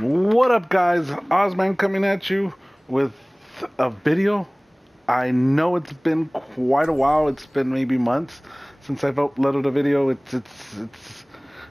What up, guys? Ozman coming at you with a video. I know it's been quite a while. It's been maybe months since I've uploaded a video. It's it's it's.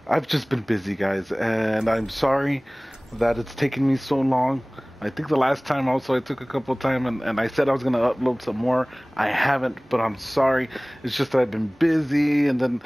I've just been busy, guys, and I'm sorry that it's taken me so long. I think the last time also I took a couple time and, and I said I was gonna upload some more. I haven't, but I'm sorry. It's just that I've been busy and then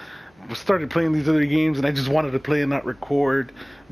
started playing these other games and I just wanted to play and not record.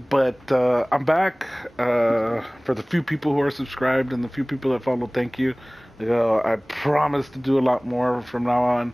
But uh, I'm back uh, for the few people who are subscribed and the few people that follow. Thank you. Uh, I promise to do a lot more from now on.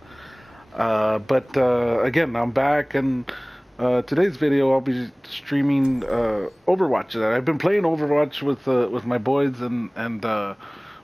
Uh, but uh, again, I'm back and uh, today's video I'll be streaming uh, Overwatch. I've been playing Overwatch with with my boys and and uh,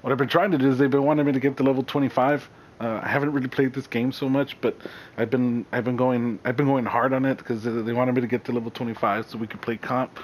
what I've been trying to do is they've been wanting me to get to level 25. Uh, I haven't really played this game so much, but I've been I've been going I've been going hard on it because they wanted me to get to level 25 so we could play comp.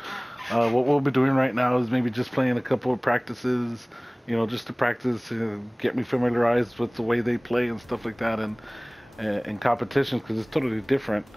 Uh, what we'll be doing right now is maybe just playing a couple of practices, you know, just to practice, uh, get me familiarized with the way they play and stuff like that, and and competitions because it's totally different.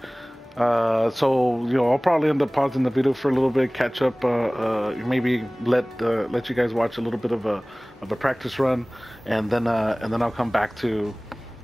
Uh, so you know, I'll probably end up pausing the video for a little bit, catch up, uh, uh, maybe let uh, let you guys watch a little bit of a of a practice run, and then uh, and then I'll come back to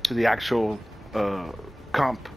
to the actual uh, comp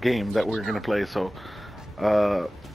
game that we're gonna play. So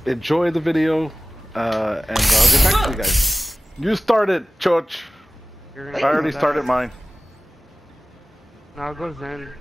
enjoy the video, and I'll get back to you guys. You started, Church. I already started mine. Now go Zen.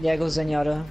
Yeah, go Zenyatta.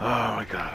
Oh my god.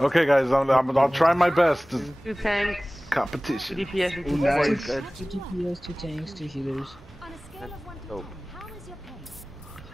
Okay, guys, I'm, I'm, I'll try my best. Two tanks, competition. DPS, and two Two, nice. Good. two DPS, two tanks, two healers. On a scale of 1 to 10, how is your pace?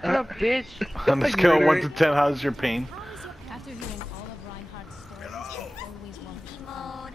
Shut up, bitch. On a scale of 1 to 10, how's your pain? How is your After hearing all of Reinhardt's stories, I always want mode.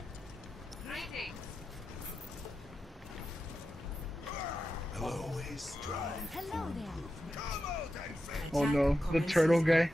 Hello there. Oh no, the turtle guy.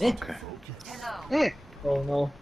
Okay. Eh. Oh no.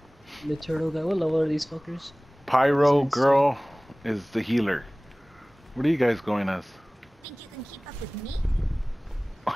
The turtle guy. What level are these fuckers? Pyro Girl is the healer. What are you guys going as? Think you can keep up with me?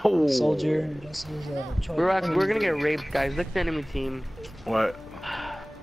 Oh. Soldier. Is, uh, We're, actually, we're gonna get raped, guys. Look at the enemy team. What?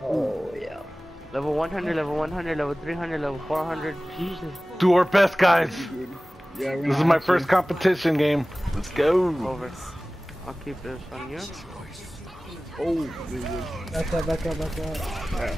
Oh yeah. Level 100, level 100, level 300, level 400. Jesus. Do our best, guys. Yeah, This is my actually- first competition game. Let's go. Over. I'll keep this on you. Oh, Back up, back up, back up.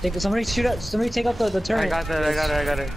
Take somebody shoot out. Somebody take out the the turret. I got that, I got it, I got it.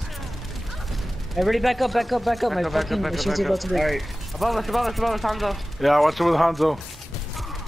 Everybody back up, back up, back up. Back My up, back fucking back up, machine's back about to break. Alright, Above us, above us, above us, Hanzo. Yeah, watch it with Hanzo.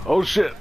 Oh shit.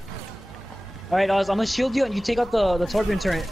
All right, Oz. I'm gonna shield you, and you take out the the Torbjorn turret.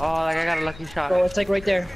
Oh, like I got a lucky shot. So it's like right there.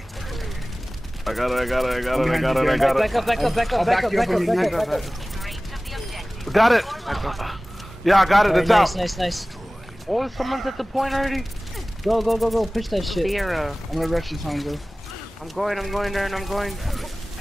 I got it, I got it, I got it, I got it, I got Back it. up, back up, back I'll up, back back up, back up up, when you back need up, it. back up. Got it. Yeah, I got it. Alright, It's nice, out. nice, nice. nice. Oh, someone's at the point already? Go, go, go, go. Push that shit. Sierra. I'm gonna rush this Hanzo. I'm going, I'm going there, and I'm going.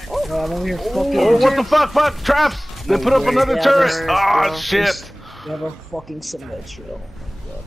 Uh, I'm over here fucking. Oh, what the fuck, fuck, traps! They No put up another Yeah, turret! there's- Ah, bro. shit! They have a fucking Symmetra. Yeah,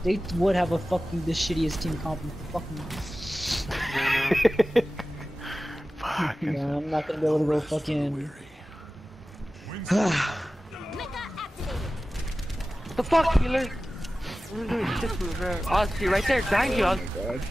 They would have a fucking the shittiest team comp. in Fucking. Fuck. Yeah, I'm not gonna be able to go fucking. Mecha activated. the fuck, healer? Oh, I'm doing shit to her. Oz, see right there, behind you, Oz. God.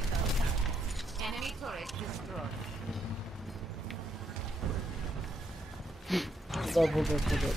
Go, go, go, go, go.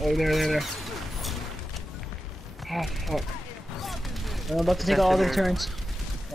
Oh, there, there, there. Oh, fuck. I'm about to take out all the turns.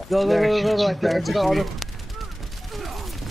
Go, go, There, go, she- go, go. she's I there, took out all the.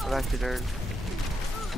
I'm actually there.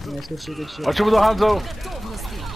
Nice, good shit, good shit. Watch it with the Hanzo!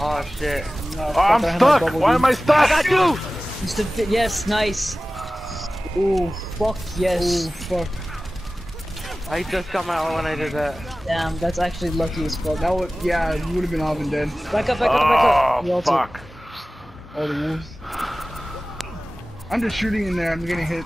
Oh shit. No, Oh, I'm I have my stuck! Why am I stuck? I got you! Just Yes, nice. Ooh, fuck yes. Oh, fuck. I just got my own when I did that. Damn, that's actually lucky as fuck. That would, yeah, you would have been all been dead. Back up, back up, back up. You Oh, also- fuck. All the wolves. I'm just shooting in there. I'm getting hit.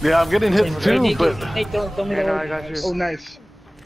Yeah, I'm getting hit too, but Hey, don't, don't me Yeah, no. I got you. Oh, nice.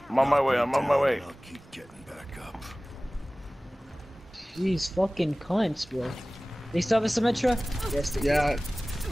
I'm on my way, I'm on my way. These fucking cunts, bro. They still have a Symmetra? Yes, they Yeah. Do.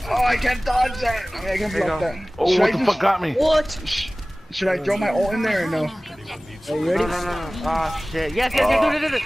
Oh, I can't dodge that! I, mean, I can block that. Oh, should what I the just... fuck got me? What? Sh should I throw my ult in there or no? Are you ready? No, no, no, no. Oh, shit. Yes, yes, yes, yes, yes,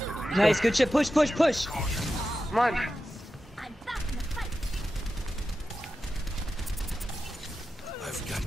yes. Nice, good shit. Push, push, push! Come on.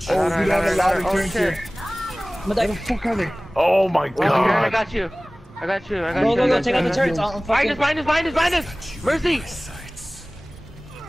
Oh, you have a lot of oh, turns here. What the fuck are they? Oh my Oh, here, I got you. I got you, I got Go, you. go, I go, take out the turrets. I'm Behind us, fucking. behind us, behind us, behind us! Mercy!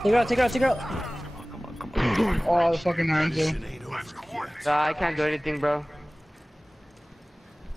Take her out, take her out, take her out. Oh, the fucking Hanzo. Nah, I can't do anything, bro.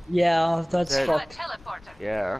Yeah, that's Dead. fucked. Yeah.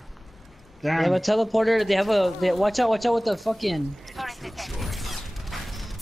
They have a teleporter. They have a. They, watch out! Watch out with the fucking.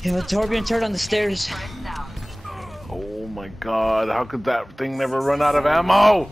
They have a Torbjorn turret on the stairs. Oh my god. How could that thing never run out of ammo?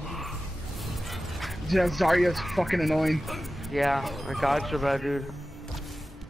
Yeah, Zarya's fucking annoying. Yeah, I got you, bro, dude.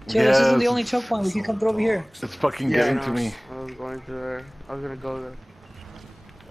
Chill, this isn't the only choke point. We can come through over here. It's fucking Yeah, getting to me. I was going to there. I was gonna go there.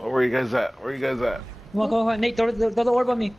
Oh, where are you guys at? Where are you guys at? Come on, come on, come on. Nate, throw, the- throw the orb on me.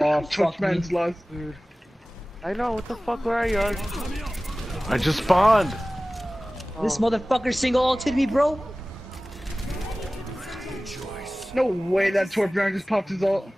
Oh, fuck me. Churchman's lost. I know, what the fuck, where are you? I just spawned. Oh. This Oh. motherfucker single ulted me, bro. No way that Torbjorn just popped his ult.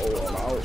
Oh, I'm out.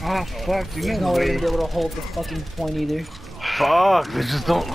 Ah, fuck, dude. There's No no way way. to be able to hold the fucking point either. Fuck. They just don't.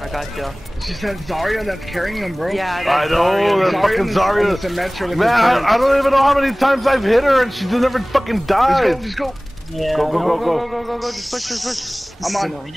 I got you. She said Zarya that's carrying him, bro. Yeah, I that's know. That fucking on Zarya. the Symmetra with Man, I. I don't even know how many times I've hit her and she never fucking Let's go, dies. just go. Yeah. Go, go, go, Go, go. go, go, go, go, just push, push, push. I'm on. annoying.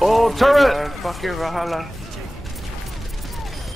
Oh, turret! Fuck your Valhalla.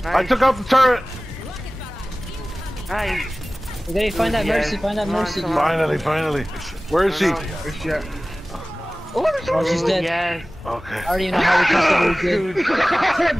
I took out the turret. nice. Okay, find that Yeah. mercy, find that mercy. Finally, finally. Where is she? No, no. Where's she at? Oh, she's oh, dead. Yes. Okay. I already know how we can stay good. Dude,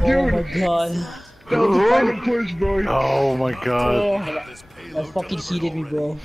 Oh my god. that was a final push, bro. Oh my god. Oh, That fucking heated me, bro.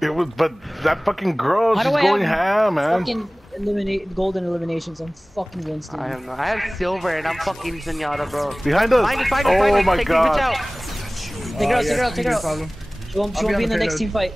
It was, but that fucking girl, How she's going ham, man. Fucking eliminate golden eliminations. I'm fucking Winston. I have no, I have silver and I'm fucking Zenyatta, bro. Behind us. Find it, find it, oh find it. my Take this bitch god. out. Take her out, take her out, take her out. She won't, she I'll won't be be in the next team fight.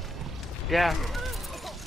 Yeah.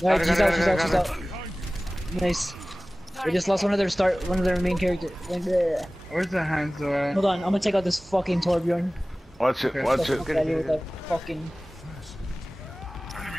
Alright, Got her, she's got out, her, out, her, out. Nice. We just lost one of their start, one of their main characters. Where's the Hanzo at? Hold on, I'm gonna take out this fucking Torbjorn. Watch it, Okay. watch Fuck it. outta here with that fucking.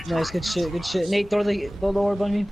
Nice, good shit, good shit. Nate, throw the, throw the orb on me.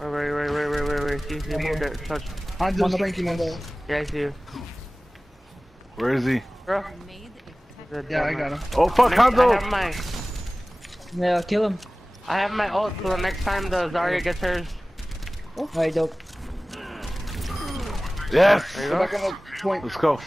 Wait, wait, wait, wait, wait, wait, wait. See, see, Right move here. that. Touch. Hanzo's flanking us. Yeah, I see you. Where is he? Bro. Yeah, I got him. Oh fuck, Next, I Hanzo! have my, Yeah, kill him. I have my ult, so the next time the Zarya gets hers. Alright, dope. Yes! Go go. back on the point. Let's go.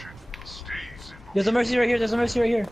There's a mercy right here, there's a mercy right here.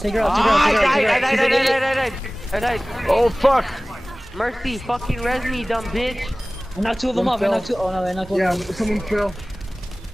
Take her out, take her Ah, out, I take her out, take her died, I died, I died. I died, I died. Oh fuck! Mercy, fucking res me, dumb bitch. I knocked two of them One off, I knocked two. Oh no, I knocked one Yeah, someone fell.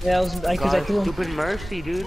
Yeah, it was because I threw him. stupid Mercy, dude.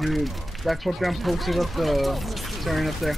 Dude, that's what them posted up the staring up there.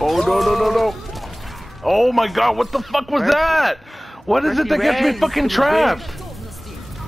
Oh no no no no! Oh my god, what the fuck was Where? that? What is it that gets me fucking stupid trapped?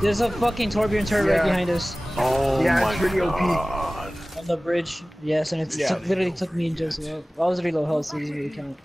There's a fucking Torbjorn turret right behind us. Oh Yeah, my it's really OP. god. On the bridge. Yes, and it Yeah. took, literally took me and Joseph out. I was really low health, so it doesn't really count.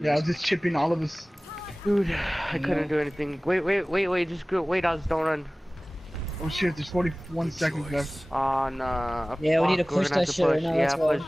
Yeah, I was just chipping all of us. Dude, I couldn't do anything. Wait, wait, wait, wait, just go, wait, Oz, don't run. Oh shit, there's 41 seconds left. Oh, nah. Yeah, we need to push gonna that shit right now, Yeah, that's why. push.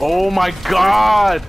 Oh my god!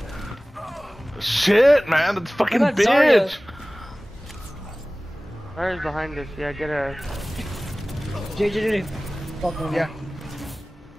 Shit, man, that's fucking What about Zarya? bitch! Zarya's behind us. Yeah, get her. J, J, J. Fuck no. Yeah.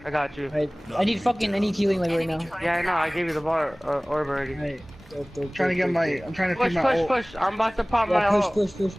I got you. Alright, I need fucking, I need healing like right now. Yeah, I know. I gave you the bar uh, orb already. Alright. Dope, dope, Trying to get my. I'm trying to Push, take my push, ult. push. I'm about to pop my Yeah, push, ult. push, push.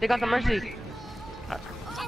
Take out the mercy. I-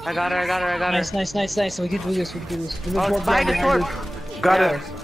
I got her. I got her. I got her. Nice, nice, nice, nice. We can do this, we can do this. We Oh, can it's behind the sword. Got Yeah. it.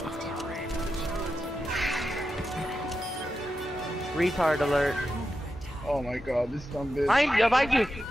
Retard alert. Oh my god, this dumb bitch. Behind you. Behind you.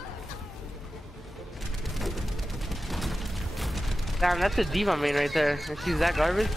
Damn, that's a D.Va main right there. And she's that garbage.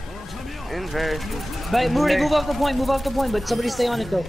Embarrassing. But Moody, move off the point, move off the point, but somebody stay on it though.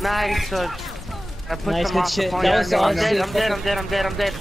Nice. So I put Nice, them good off the shit. point. That was no, I'm dead. I'm dead. I'm dead. I'm dead. I'm dead.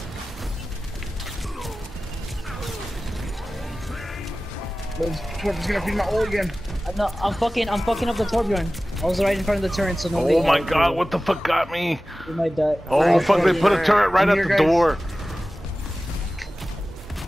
Those torps gonna feed my ult again. I'm not, I'm fucking, I'm fucking up the Torbjorn. I was right in front of the turret, so nobody. Oh my had- god, what the fuck got me? We might die. Oh Right, fuck, they put a turret right I'm at here, the guys. door.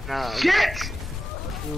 Nah, Shit!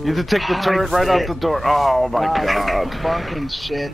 You have to take the Oh, turret right out the door. Oh my god. Fucking shit.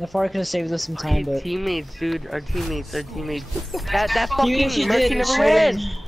Nafar could have saved us some our time, but. teammates, dude. Our teammates, our teammates. That that fucking she Mercy did, never she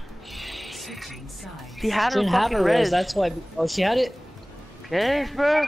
read. did. She had She her didn't have fucking a res, res. that's why. Oh, she had it? Yes, bro.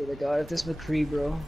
Oh my god, if this McCree, bro.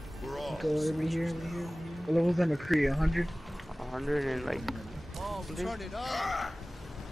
Go over here, over here, over here. What level's that McCree? 100? 100 and like. Oh, Turn it up.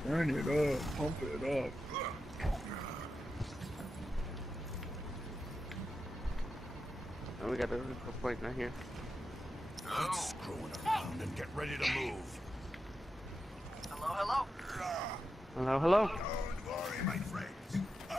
Turn it up. Pump it up. Oh, we got a point right here. Let's Screwing around and get ready to move. Hello, hello. Don't worry, my friends. I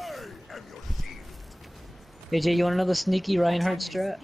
am your shield. AJ, you want another sneaky Reinhardt strat?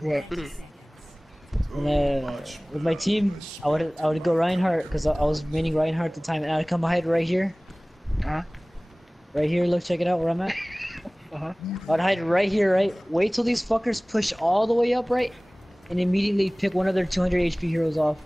What? And, uh, with my team, I would I would go Reinhardt because I, I was maining Reinhardt at the time, and I'd come hide right here. Huh? Right here, look, check it out where I'm at. Uh-huh. I'd hide right here, right? Wait till these fuckers push all the way up, right? And immediately pick one of their 200 HP heroes off.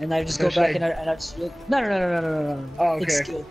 And I just go back right. and I, and I just look. No, no, no, no, no, no, no, no. Oh, It's okay. skill.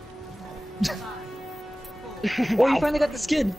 oh, you finally got the skin.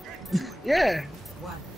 Yeah.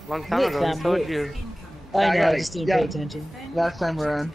Long time Wait, ago, fam, we told you. I I know, got I just didn't Yeah. pay attention. Last time around.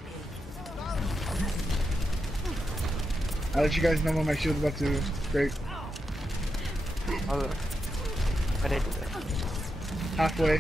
I'll let you guys know when my shield's about to break. Oh, I didn't do that. Halfway.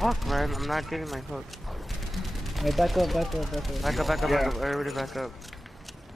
Fuck, man. I'm not getting my hook. Wait, back up, back up, back up. Back up, back up, Yeah. back up. Everybody back up.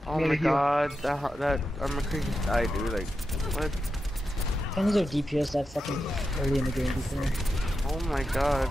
Oh I'm my heal. god, that ho- that our McCree just died, dude. Like, what? Tell me their DPS that fucking early in the game before. Oh my god.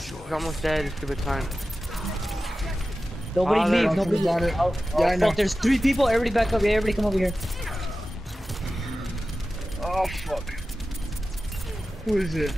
He's almost dead. It's stupid time. Nobody Oh, leave, nobody something leave. Oh, it. oh, Yeah, I know. fuck, there's three people. Everybody back up. Yeah, everybody come over here. Oh, fuck. Who is it?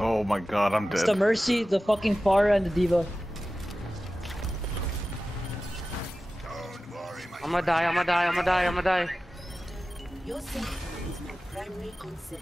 Oh my god, I'm dead. It's the. Mercy, the fucking Pharah, and the D.Va. Don't worry, my I'm gonna die. I'm gonna die. I'm gonna die. I'm gonna die. Your safety is my primary concern.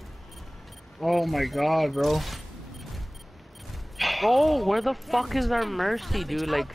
Oh my god, bro. Oh, where the fuck is our Mercy, dude? Like,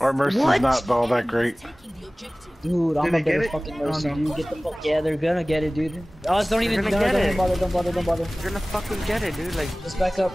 Our Mercy's What? not all that great. Taking the objective. Dude, I'm Did a get better it? fucking Oh, Mercy, um, no. dude. Get the fuck. Yeah, they're gonna get it, dude. Us, don't even. gonna Don't, get don't it. bother. Don't bother. Don't bother. you're gonna fucking get it, dude. Like, Just back up.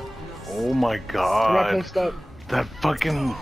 Oh my We're not god. post up. That fucking.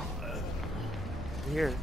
here.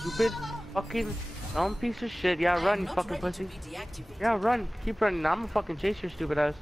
Stupid fucking dumb piece of shit. Yeah, run, you fucking pussy. to be deactivated. Yeah, run. Keep running. I'm gonna fucking chase your stupid ass.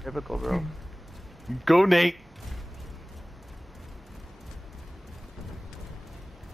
Typical, bro. Go, Nate.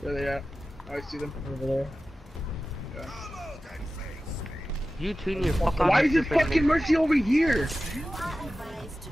Where they at? Oh, I see them. Over there. You two need to fuck off. Why is this fucking nigga. Mercy over here? Advised to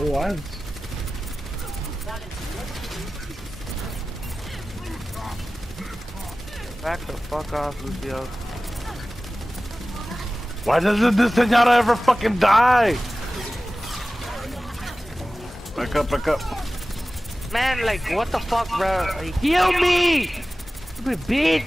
Oh, I Back the fuck off, Lucio. Why doesn't this Zenyatta ever fucking die? Back up, back up. Man, like, what the fuck, bro? Like, heal me! Stupid bitch!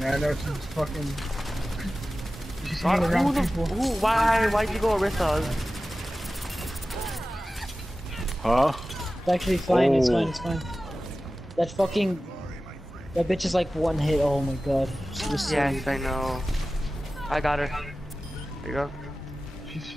Yeah, I know she's fucking. She's God, hanging who around the, people. who, why, why'd you go Orisa? Huh? It's actually fine. It's Oh. fine. It's oh. fine. That fucking. That bitch is like one hit. Oh my god. She was so Yes, I know. I got her. There you go. She's.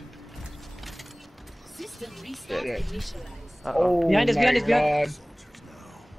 System restart Yeah. initialized. Uh oh. Oh, Behind us, behind us, behind- God.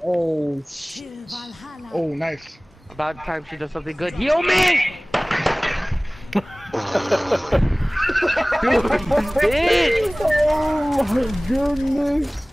Oh Oh, nice. About time she does something good. Heal me! bitch! Oh my goodness.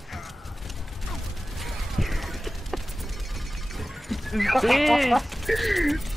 Bitch!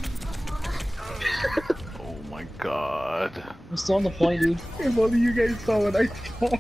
Oh my god. I'm still on the point, dude. If only you guys saw what I saw.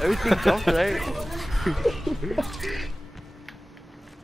Everything jumped, right?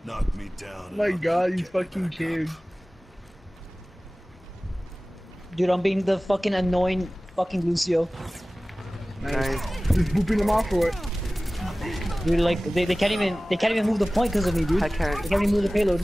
knock me down. my god, these fucking kids. Dude, I'm being the fucking annoying fucking Lucio. Nice. Nice. Just booping them off for it. Dude, like they, they can't even they can't even move the point because of me, dude. I can't. They can't even move the payload.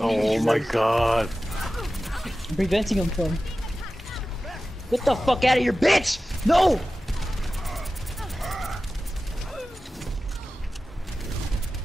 Oh my god. I'm preventing them from. Get the fuck out of here, bitch! No!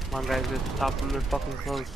Come on, guys, just stop them. They're fucking close.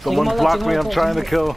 Someone left, block me, I'm trying to take him kill.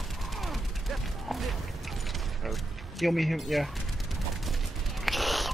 Heal me, him, yeah.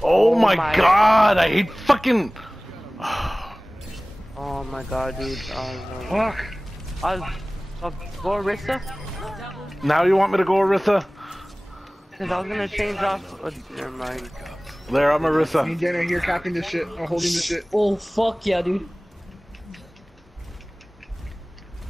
Oh, Oh my, my- god, I hate fucking. Oh my god, dude. Oh, Fuck. Uh, no. Oz, oh, go Orisa? Now you want me to go Orisa? Cause I was gonna change off. Oh, never mind. There, I'm Me Orisa. and Jen are here capping this shit, I'm holding this shit. Oh fuck yeah, dude.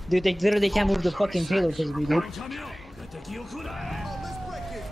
Dude, they literally can't move the fucking payload because of me, dude.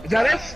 Is that us?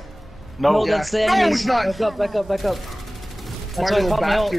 No, No, yeah. that's the No, it's not. Back up, back up, back up. That's Smart why I little popped my ult.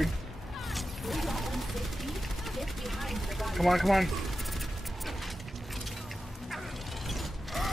Come on, come on.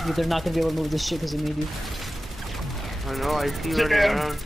Dude, they're not gonna be able to move this shit because of me, dude. I know, I see you Sit running down. around.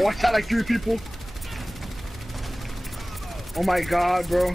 Oh, I shot like three people. Oh my god, bro.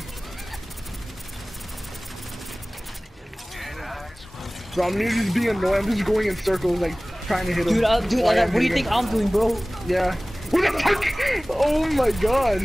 Bro, I'm literally just being annoying. I'm just going in circles, like, trying to hit him. Dude, uh, dude, Oh, like, what do you think. I'm doing, bro? Yeah. What the fuck? Oh my god.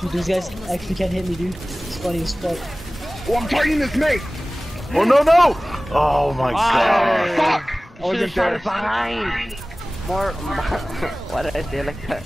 Dude, these guys actually can't hit me, dude. It's funny as fuck. Oh, I'm targeting this mate. Oh no no! Oh my god. Ah, Fuck. I Should've wasn't shot there. it behind. More. Why did I say like that?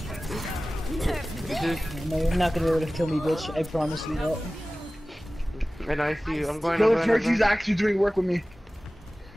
No, you're not gonna be able to kill me, bitch. I promise you that. I know, I see you. I'm going. No, I'm this going. I'm Mercy's going. actually doing work with me.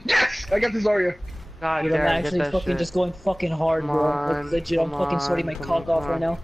Yes! I got this Zarya. God Dude, I'm damn, get actually that fucking shit. just going fucking hard, Come bro. on, Like, legit, I'm come fucking sweating my cock come off right on. now.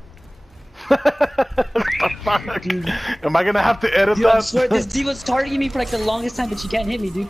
Dude. Am I gonna have to edit Dude, I swear, this D.Va's targeting me for like the longest time, but she can't hit me, dude.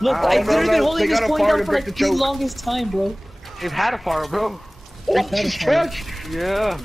Look, I've no, literally no, been holding they this point down for like the the longest time, bro. They've had a fire, bro. Oh, that is stretch! Yeah.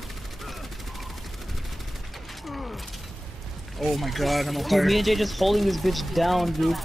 Oh my god, I'm on Dude, fire. me and Jay just holding this bitch down, dude.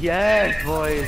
Yes, boys.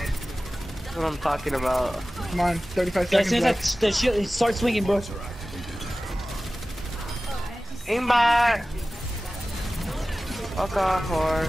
That's what I'm talking about. Come on, 35 Yeah, as seconds soon as left. that the shield start swinging, bro. Aimbot. Fuck off, whore.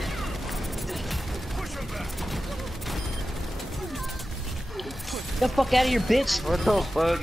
Get the fuck out of here, bitch. What the fuck?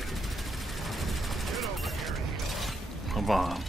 Come on.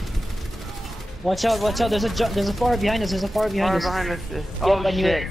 Watch out, watch out. There's a ju- there's a far behind us. There's a far behind Far us. behind us. is- Oh I knew shit.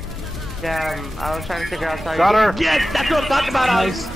Damn, I was trying to figure out how Got you- her. Yes, that's what I'm talking about. Nice.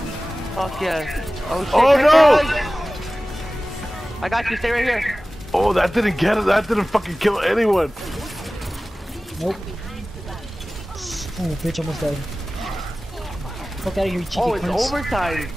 Fuck yes. Oh shit. Oh, no! there. I got you. Stay right here. Oh, that didn't get it. That didn't fucking kill anyone. Nope. Oh, bitch, almost died. Fuck out of here, you cheeky Oh, it's cunts. overtime.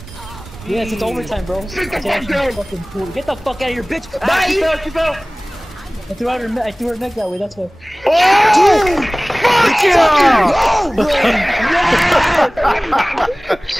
Yes, it's overtime, bro. Sit the fuck actually down. fucking cool. Get the fuck out of here, bitch. Ah, she Bye. fell. She fell. I threw out her. I threw her neck that way. That's why. Oh! Fuck yeah! Oh, bro.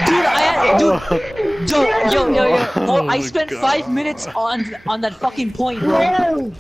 Dude, I had, dude, yo, yo, yo, yo. Oh, I spent God. five minutes on on that fucking point, bro.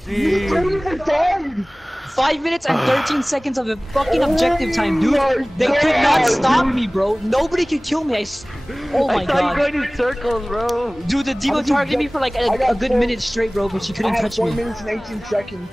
Five minutes and 13 seconds of a fucking objective time, dude. Oh they could not stop me, bro. Nobody could kill me. I oh my I saw god. you going in circles, bro. Dude, the D.Va I'm targeted me for like I a, got a good four- minute straight, bro, but she couldn't had touch 4 me. minutes and 18 seconds.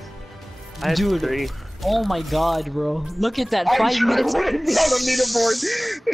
I had Dude. three. Oh my god, bro. Look at that. I'm Five trying minutes. to win on the leaderboard.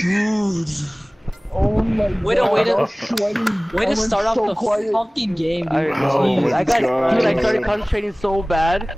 Dude. Oh my Way god. way to- I was sweating. Way I to went start off so the quiet. fucking game, dude. I know. Oh my I got. God. Dude, I started concentrating so bad.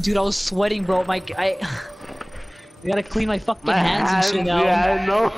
Dude, I was sweating, bro. My, I, I gotta clean my fucking My hands, and shit now. Yeah, I know.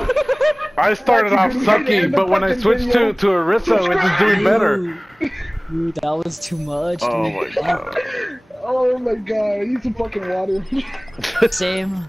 I started off Fucking sucking, but when I switched to video. to Orisa, it was doing better. Dude, dude, that was too much. Oh dude. my god. Oh my god, I need some fucking water. Same.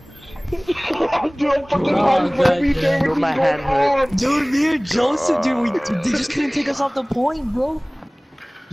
Dude, I'm fucking Oh, hungry for God, everything. damn. What's My going hand hurt. on? Dude, me and Joseph, dude, we, ah. they just couldn't take us off the point, bro.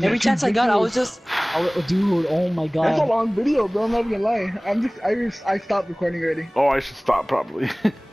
Every chance I got, I was just, I was, oh, dude, oh my god. That's a long video, bro. I'm not even gonna lie. I'm just, I just, I stopped recording already. Oh, I should stop probably.